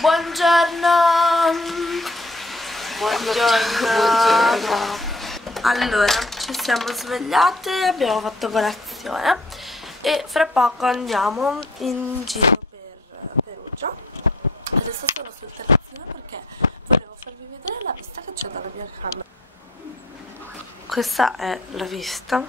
Buongiorno. Buongiorno. Allora, ci siamo svegliate, abbiamo fatto colazione e fra poco andiamo in giro per Perugia. Adesso sono sul terrazzino perché volevo farvi vedere la vista che c'è dalla mia camera. Questa è la vista.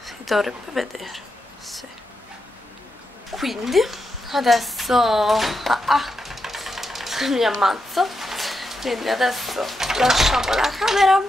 Si dovrebbe vedere, sì. Quindi adesso ah, ah, mi ammazzo. Quindi adesso lasciamo la camera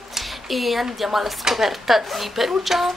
e andiamo alla scoperta di Perugia.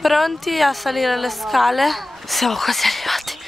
Pronti a salire le scale? Siamo quasi arrivati.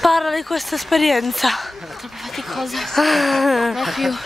Parla di questa esperienza. Troppo faticosa. Non più.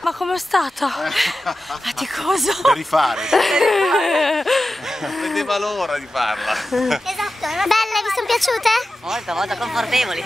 Ma com'è stato? Faticoso. da rifare. Non vedeva l'ora di farla. Esatto, belle, vi sono piaciute? Molto, molto confortevoli.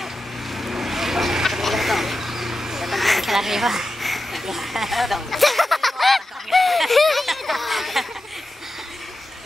Che l'arriva.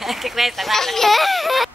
Anche questa, guarda.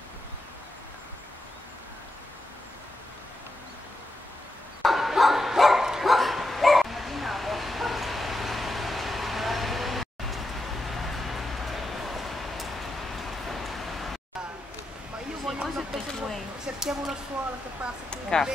Cazzo,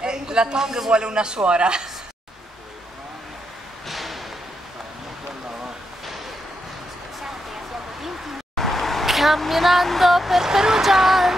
eh, la Tong vuole una suora. Camminando per Perugia.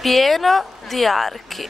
Pieno di archi.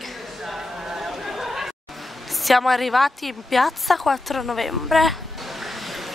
Siamo arrivati in piazza 4 novembre.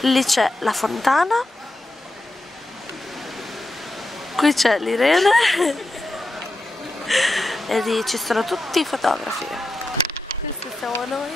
Lì c'è la fontana. Qui c'è l'Irene. E lì ci sono tutti i fotografi. Questi siamo noi.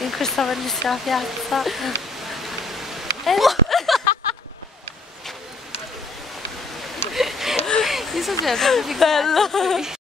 In questa bellissima piazza. E... Io so se è Bello.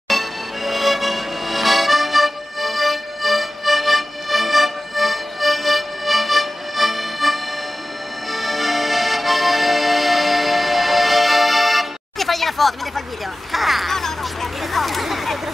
Foto, mentre fa il video. Ah. No, no, no.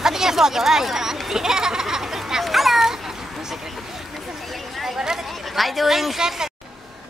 Fatti una foto, vai. Hello!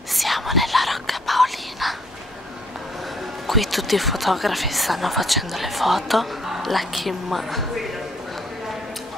Siamo nella Rocca Paolina. Qui tutti i fotografi stanno facendo le foto. La Kim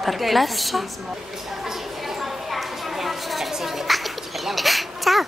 perplessa. Ciao!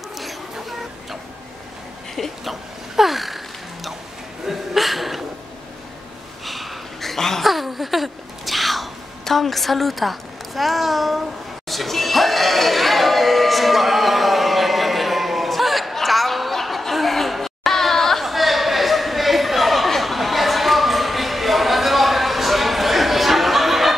Ciao. Tong saluta.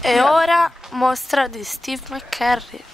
E ora mostra di Steve McCurry.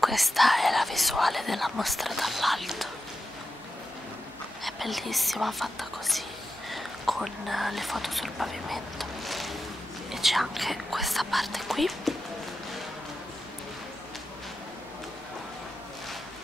Questa è la visuale della mostra dall'alto. È bellissima, fatta così, con eh, le foto sul pavimento. E c'è anche questa parte qui.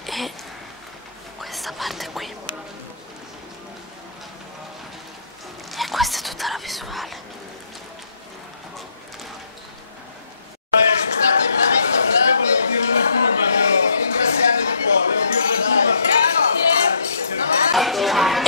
E questa parte qui. E questa è tutta la visuale.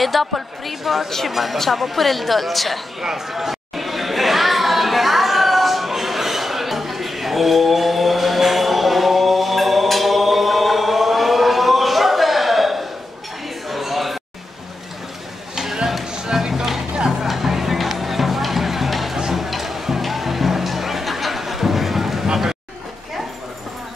E dopo il primo ci mangiamo pure il dolce.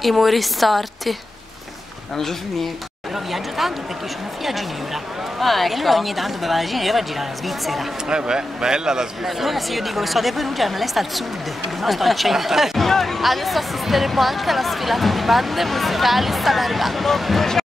I muri storti. Hanno già finito. Però viaggio tanto perché sono figlia a Ginevra. Ah, E allora ogni tanto per vado a Ginevra a girare la Svizzera. Eh beh, bella la Svizzera. Allora se io dico che sto a Perugia, ma lei sta al sud, non sto al centro. Adesso assisteremo anche alla sfilata di bande musicali, stanno arrivando.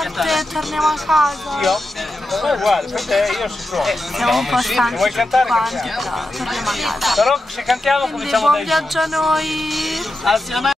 Si riparte, torniamo a casa. Io? È uguale, per te io sono pronto. Siamo un po' stanchi Vuoi tutti cantare? quanti, Cantiamo. però torniamo a casa. Però se cantiamo Quindi cominciamo buon dai viaggio a noi! Assieme